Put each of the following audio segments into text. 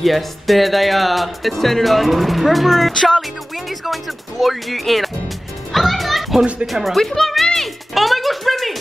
Yes, there they are. Let's turn it on. Vroom, vroom. Charli, the wind is going to blow you in. Oh my gosh! Hold on to the camera. We forgot Remy! Oh my gosh, Remy!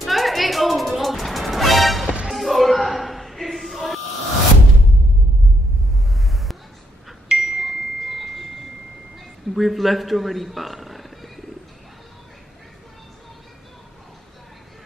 Don't eat all wrong. We've left already, bye.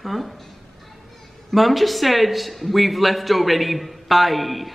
Huh? Mum just said we've left already, bye.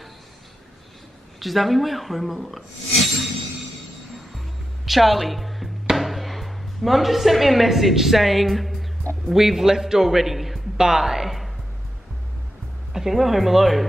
Does that mean we're home alone? Charli, Mum just sent me a message saying we've left already, bye. I think we're home alone.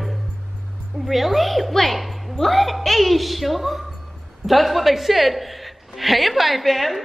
Really? Wait, what? Are you sure? That's what they said. Hey Empire fam,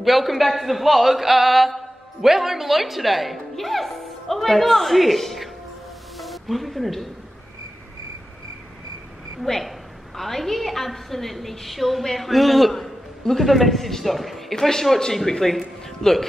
welcome back to the vlog. Uh, we're home alone today. Yes. Oh my That's gosh. sick. What are we gonna do? Wait, are you absolutely sure we're home Look, alone? look at the message Doc. If I show it to you quickly, look.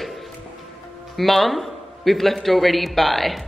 Mum, we've left already, bye.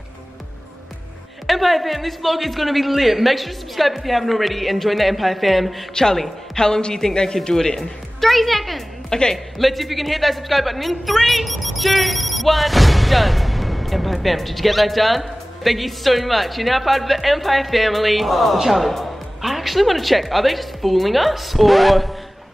Empire fam, this vlog is gonna be lit. Make sure to subscribe if you haven't already and join the Empire fam. Charli, how long do you think they could do it in? Three seconds. Okay, let's see if you can hit that subscribe button in three, two, one, done. Empire fam, did you get that done? Thank you so much. You're now part of the Empire family. Oh. Charli, I actually want to check. Are they just fooling us? Or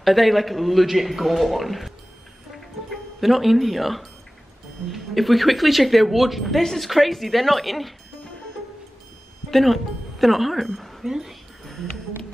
are they like legit gone? They're not in here. If we quickly check their wardrobe, this is crazy. They're not in. They're not. They're not home. Really?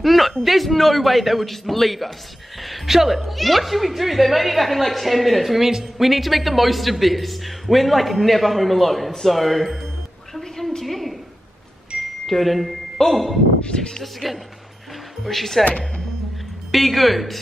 No, there's no way they would just leave us. Charlotte, what should we do? They may be back in like 10 minutes. We need, we need to make the most of this. We're like never home alone, so. What are we gonna do? Durden. Oh, she texted us again. What did she say? Be good.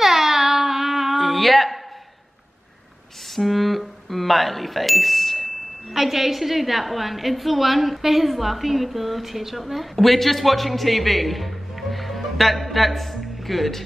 No. Yep. Smiley face. I dare you to do that one. It's the one where he's laughing with the little teardrop there. We're just watching TV. That that's good.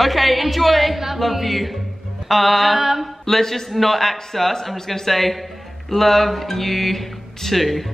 Okay, enjoy. Love Love you. you. Uh, Um, let's just not act sus. I'm just gonna say, love you too.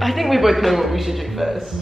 I think we both know what we should do first.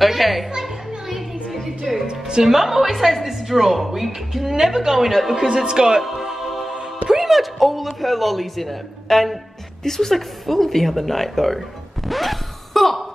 Okay. Like a million things we could do. So mum always has this drawer. We can never go in it because it's got pretty much all of her lollies in it. And this was like full the other night though.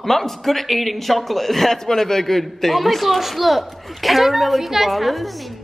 Mum's good at eating chocolate. That's one of her good things. Oh my gosh, look. I don't know Caramel if you guys have koalas?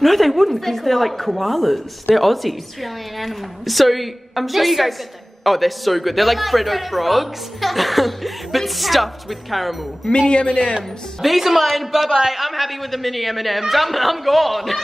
No, they wouldn't because they're like koalas. They're Aussies. Australian animals. So I'm sure They're you so guys. good, though. oh, they're so good. They're like like Freddo Freddo frogs, frogs. but stuffed with caramel. Mini M and M's. These are mine. Bye bye. I'm happy with the mini M and M's. I'm I'm gone.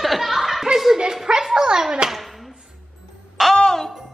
Pretzel, there's pretzel M&Ms. oh,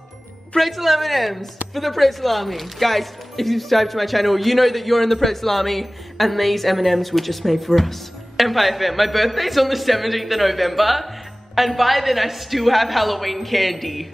pretzel M and M's for the pretzel army, guys. If you subscribe to my channel, you know that you're in the pretzel army, and these M and M's were just made for us. Empire Fam, my birthday's on the 17th of November, and by then I still have Halloween candy.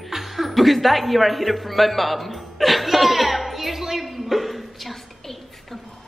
Because that year I hid it from my mum. Yeah, usually mum just eats them all.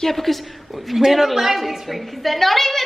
yeah, because we're not allowed to eat them. because they're not even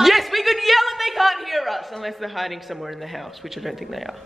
we're home alone. Yes, we could yell and they can't hear us unless they're hiding somewhere in the house, which I don't think they are.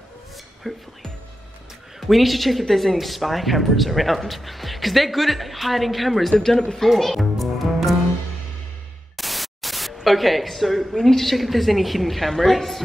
Hopefully. We need to check if there's any spy cameras around. Because they're good at hiding cameras, they've done it before. Okay, so we need to check if there's any hidden cameras.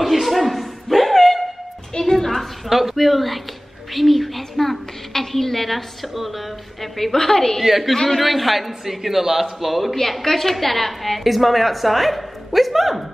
Oh yes, when? When, when? In the last vlog, Oh. we were like, Remy, where's mum? And he led us to all of everybody. Yeah, because we were doing hide and seek in the last vlog. Yeah, go check that out, man. Is mum outside? Where's mum?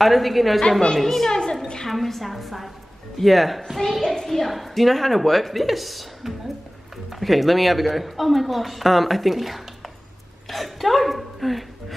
I don't think he knows where mum is. I think he knows that the camera's outside. Yeah. See, it's here. Do you know how to work this? Nope. Okay, let me have a go. Oh my gosh. Um, I think. Don't.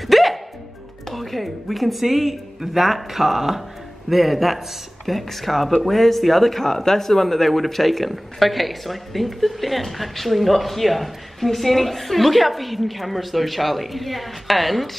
There! Okay, we can see that car. There, that's Beck's car, but where's the other car? That's the one that they would have taken. Okay, so I think that they're actually not here. Can you see any? Look out for hidden cameras though, Charli. Yeah. And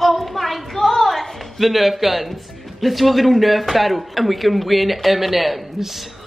Oh my god. the Nerf guns. Let's do a little Nerf battle and we can win M&Ms.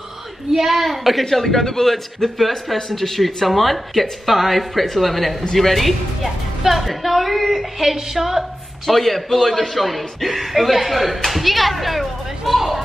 Yes. Okay, Charli, grab the bullets. The first person to shoot someone gets five pretzel M&Ms. You ready? Yeah. But no headshots. Oh yeah, below the shoulders. face. Let's Okay. go. You guys know what we're Four,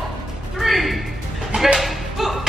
three, go.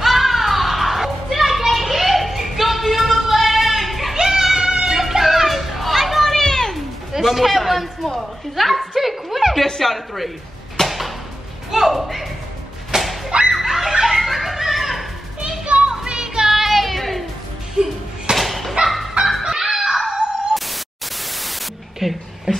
Ah! Did I get you? You got me on the leg! Yay! I got him! Let's One more try time. once more, because that's too quick. Best out of three. Whoa!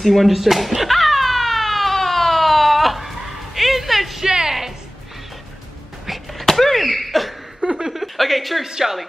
See one just over. Ah! In the chest! Boom! okay, truce, Charli.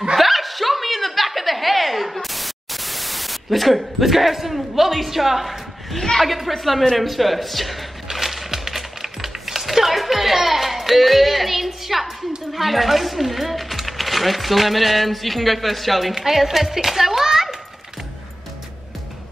That shot me in the back of the head! Let's go, let's go have some lollies, Char. I get the pretzel M&Ms first. Open it! Yeah. Reading the instructions of how Yes. to open it. Pretzel M&Ms, you can go first, Charli. I got supposed to pick that one.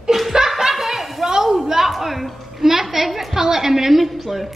Roll that one. My favorite color M&M is blue.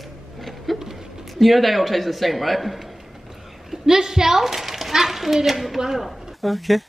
You know they all taste the same, right? The shell actually doesn't well. Okay.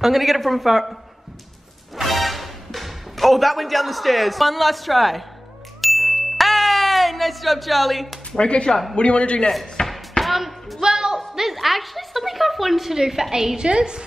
I'm gonna get it from far. Oh, that went down the stairs. One last try. Hey, nice job, Charli. Okay, Char, what do you want to do next? Well, there's actually something I've wanted to do for ages.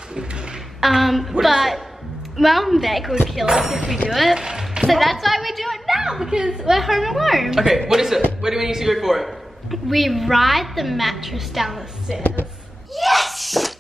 Um, What is but Mum and Beck would kill us if we do it. So that's why we do it now because we're home alone. Okay, what is it? Where do we need to go for it? We ride the mattress down the stairs. Yes!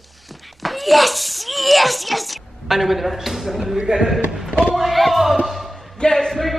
Yes! Yes! Yes! I know where the mattress is. Gonna get it. Oh my gosh! Yes, we're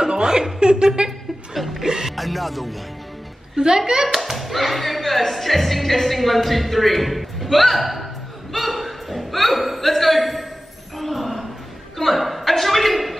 another one? Another one. Is that good? Let's go first. Testing, testing, one, two, three. Whoa! Move! Move! Let's go! Oh, Come on. I'm sure we can.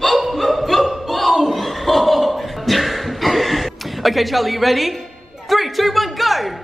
Oh, oh, oh, oh. okay, Charli, you ready? Three, two, one, go!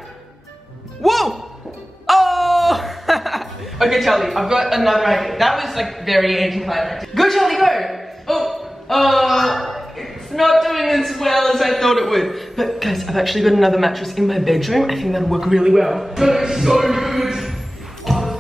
Whoa! Oh! okay, Charli, I've got another idea. That was like very anticlimactic. Go, Charli, go! Oh, uh, it's not doing as well as I thought it would. But guys, I've actually got another mattress in my bedroom. I think that'll work really well. That is so good.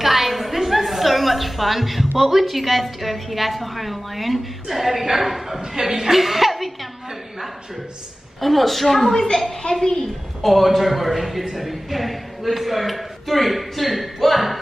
Guys, this is so much fun. What would you guys do if you guys were home alone? It's a heavy camera. A heavy camera. Heavy camera. heavy mattress. I'm not strong. How is it heavy? Oh, don't worry, it's heavy. Okay, let's go. Three, two, one.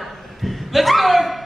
Let's go.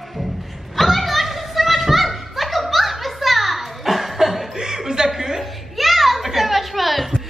Oh my gosh, it's so much fun! It's like a butt massage! Was that good? Yeah, it's Okay. so much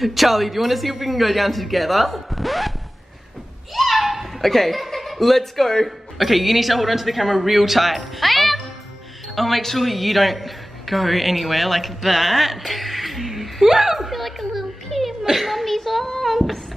fun! Charli, do you want to see if we can go down together? Yeah! Okay, let's go. Okay, you need to hold onto the camera real tight. I am! I'll make sure you don't go anywhere like that. I feel like a little kid in my mummy's arms.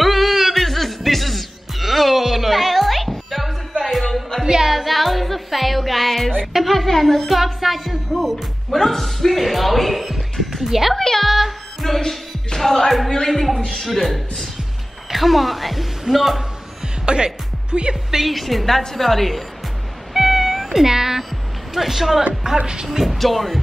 Ooh, this is, this is, oh no. Failing? Eh? That was a fail. I think Yeah, that was a fail, guys. Empire fan, let's go outside to the pool. We're not swimming, are we? Yeah, we are. No, Charlotte, I really think we shouldn't. Come on. Not. Okay, put your feet in. That's about it. Nah. No, Charlotte, actually don't.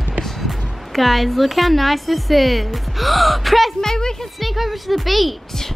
Guys, look how nice this is. Press, maybe we can sneak over to the beach.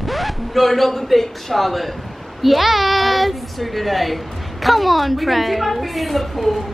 No, not the beach, Charlotte. I Yes. don't think so today. Come on, We can dip our feet in the pool,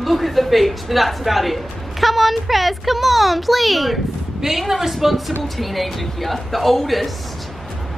look at the beach, but that's about it. Come on, Press. Come on, No, please. Being the responsible teenager here, the oldest,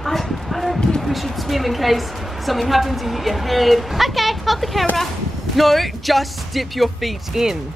I, I don't think we should swim in case something happens, you hit your head. Okay, hold the camera. No, just dip your feet in.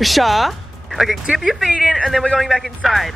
Shah? Okay, dip your feet in and then we're going back inside.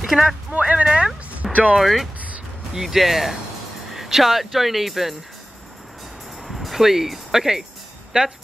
You can have more M&Ms? Don't you dare. Char, don't even. Please. Okay, that's...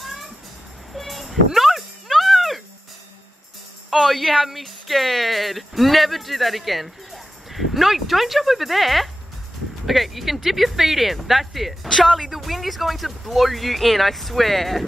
Oh, you have me scared. Never do that again. No, don't jump over there. Okay, you can dip your feet in. That's it. Charli, the wind is going to blow you in, I swear.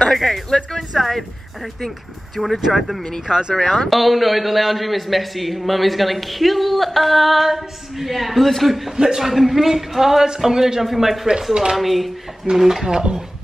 Okay, let's go inside. And I think do you want to drive the mini cars around? Oh no, the lounge room is messy. Mummy's gonna kill us. Yeah. But let's go. Let's ride the mini cars. I'm gonna jump in my pretzel army mini car. Oh.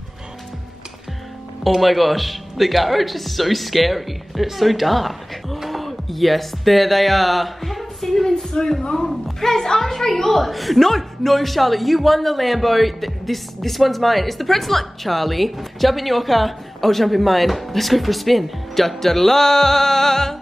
Oh my gosh. The garage is so scary. And it's so dark. yes, there they are. I haven't seen them in so long. Prez, I want to try yours. No, no, Charlotte, you won the Lambo. Th- This this one's mine. It's the pretzel. Charli, jump in your car. I'll jump in mine. Let's go for a spin. Da da da.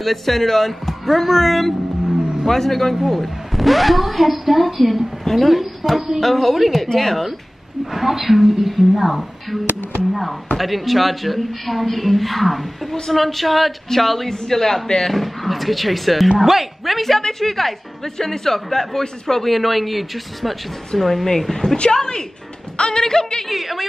Let's turn it on. Vroom vroom. Why isn't it going forward? The car has started. I know. Please fasten I'm, I'm holding it seatbelt. down. Battery is low. Battery is low. I didn't charge it. Recharge in time. It wasn't on charge. Charli's still out there. Let's go chase her. Wait, Remy's out there too, guys. Let's turn this off. That voice is probably annoying you just as much as it's annoying me. But Charli, I'm gonna come get you. And we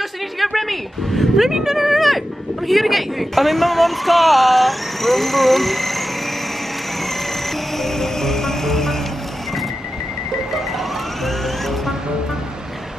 also need to get Remy. Remy, no, no, no, no. I'm here to get you. I'm in my mom's car. Vroom, vroom.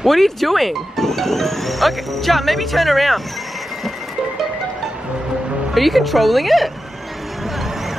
What are you doing? Okay, Char, maybe turn around. Are you controlling it?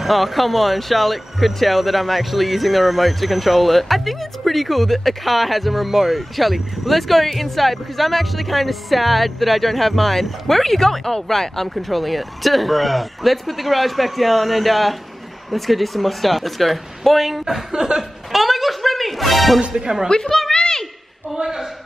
Oh, come on. Charlotte could tell that I'm actually using the remote to control it. I think it's pretty cool that a car has a remote. Charli, let's go inside because I'm actually kind of sad that I don't have mine. Where are you going? Oh, right. I'm controlling it. let's put the garage back down and uh, let's go do some more stuff. Let's go. Boing. oh my gosh, Remy! Punish the camera. We forgot Remy. oh my gosh.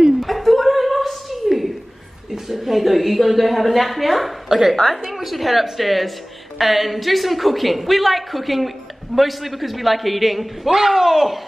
Remy. I thought I lost you. It's okay though. You gonna go have a nap now? Okay, I think we should head upstairs and do some cooking. We like cooking mostly because we like eating. Whoa!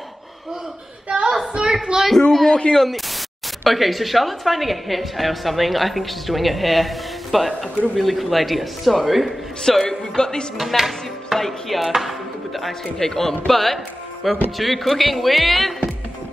That was so close. We were guys. walking on the. Okay, so Charlotte's finding a hair tie or something. I think she's doing her hair, but I've got a really cool idea. So, so we've got this massive plate here. We can put the ice cream cake on. But welcome to cooking with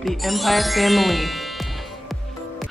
the Empire family.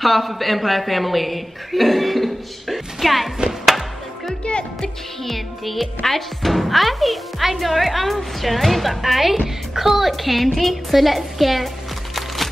Half of the Empire family. Guys, let's go get the candy. I just, I, I know I'm Australian, but I call it candy. So let's get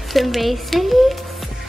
some Reese's.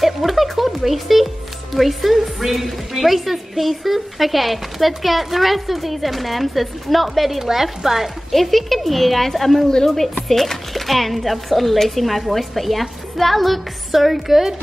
It, what are they called? Reese's? Reese's? Re- re- Reese's Pieces. Okay, let's get the rest of these M&Ms. There's not many left, but if you can hear, guys, I'm a little bit sick and I'm sort of losing my voice, but yeah. That looks so good.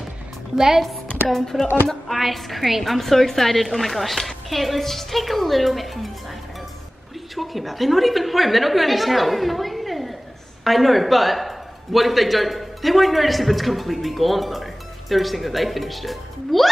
Let's go and put it on the ice cream. I'm so excited. Oh my gosh. Okay, let's just take a little bit from the side first. What are you talking about? They're not even home. They're not going to They're tell. not notice. I know, but what if they don't? They won't notice if it's completely gone though. They'll just think that they finished it. What?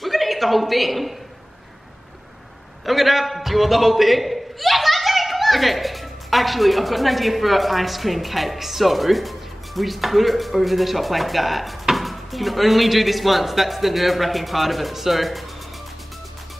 We're gonna eat the whole thing. I'm gonna have, do you want the whole thing? Yes, I'm doing Okay, actually, I've got an idea for an ice cream cake. So, we just put it over the top like that. You can only do this once. That's the nerve-wracking part of it. So,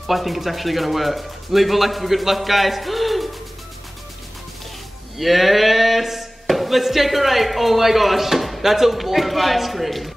I think it's actually gonna work. Leave a like for good luck, guys. yes! Let's decorate. Oh my gosh, that's a lot of ice cream.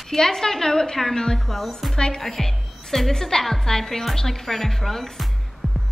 If you guys don't know what caramel koalas look like, okay, so this is the outside, pretty much like Freddo frogs,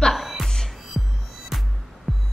but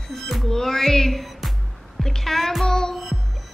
this is the glory, the caramel.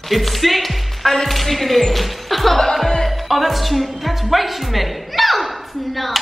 It's sick and it's sickening. Oh, Oh, that's too. That's way too many. no, it's not.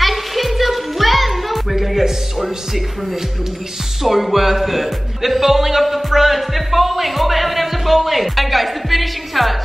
And Kinder Bueno. We're gonna get so sick from this, but it will be so worth it. They're falling off the front. They're falling. All the M&Ms are falling. And guys, the finishing touch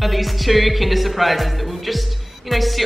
are these two Kinder Surprises that will just, you know, sit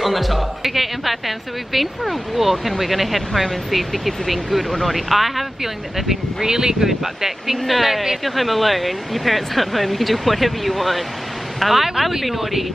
on the top. Okay, Empire fam, so we've been for a walk and we're gonna head home and see if the kids have been good or naughty. I have a feeling that they've been really good, but Beck thinks No, that they've if been you're home alone, your parents aren't home, you can do whatever you want. I would be naughty.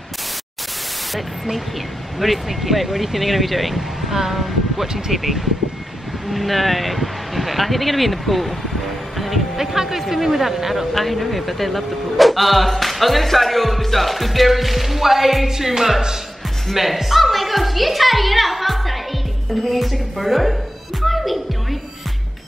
Let's sneak in. What do you, Sneak in. wait, what do you think they're going to be doing? Um, watching TV. No. I think they're going to be in the pool. I don't think They can't go swimming without an adult. I know, but they love the pool. Uh, I'm gonna tidy all of this up because there is way too much mess. Oh my gosh, you tidy it up, I'll start eating. And we need to take a photo? No, we don't.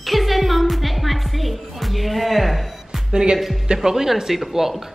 Because then mum and Beck might see. Oh yeah. Then again, they're probably gonna see the vlog.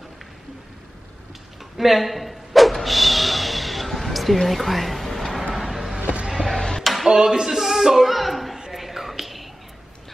Meh. Just be really quiet. Oh, this is so. Cooking.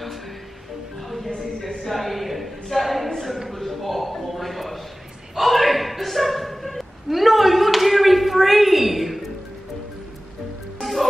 Oh, yes, he's gonna start eating it. Start eating some. Oh my gosh. Oh, no, free. So,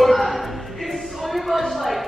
it's so much like...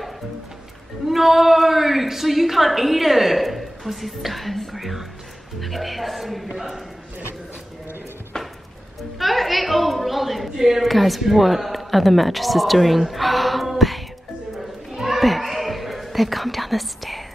No, so you can't eat it. What's this guy on the ground? Look at this. Guys, what are the mattresses doing? Babe, babe, they've come down the stairs.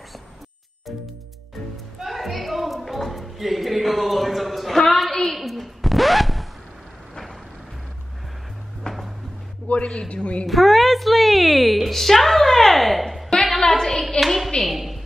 What are you doing? Prezley! Charlotte! You weren't allowed to eat anything.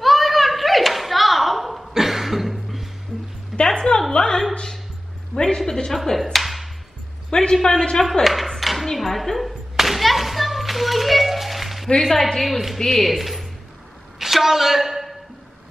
Oh my god, too stop. That's not lunch. Where did you put the chocolates? Where did you find the chocolates? Didn't you hide them? That's some for you. Whose idea was this? Charlotte,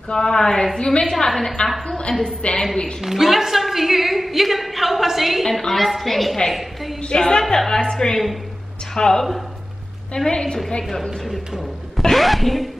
Guys, you're meant to have an apple and a sandwich, we not left some for you. You can help us eat. an ice cream Yes, cake. There you Is that the ice cream tub? They made it into a cake though, it looks really cool. I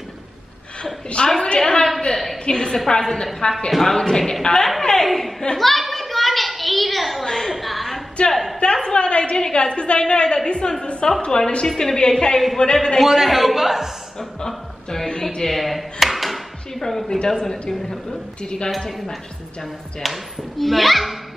wouldn't down- have the Kinder Surprise in the packet, I would take it out. Hey! Like we're gonna eat it like that. Ju- That's why they did it, guys, because they know that this one's the soft one and she's going to be okay with whatever they Wanna help us? Don't you dare. She probably does want it. Do you want to help her? Did you guys take the mattresses down the stairs? Yeah.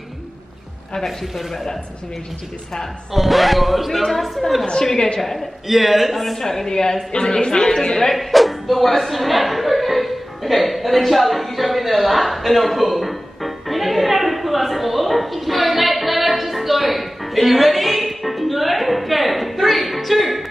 I've actually thought about that since we moved into this house. Oh my gosh. Who that does that? Should we go try it? Yes. I want to try it with you guys. Is I'm it easy? try it, Does it work? The worst thing ever. Okay. Okay, and then Charli, you jump in their lap and they'll pull. You're not going to be able to pull us all? No, let, let her just go. Are you ready? No? Go. Three, two,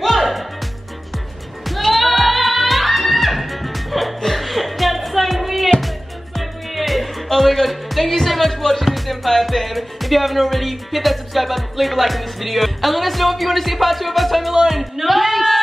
Oh my gosh, thank you so much for watching this Empire fam. If you haven't already, hit that subscribe button, leave a like on this video, and let us know if you want to see part two of us home alone. No!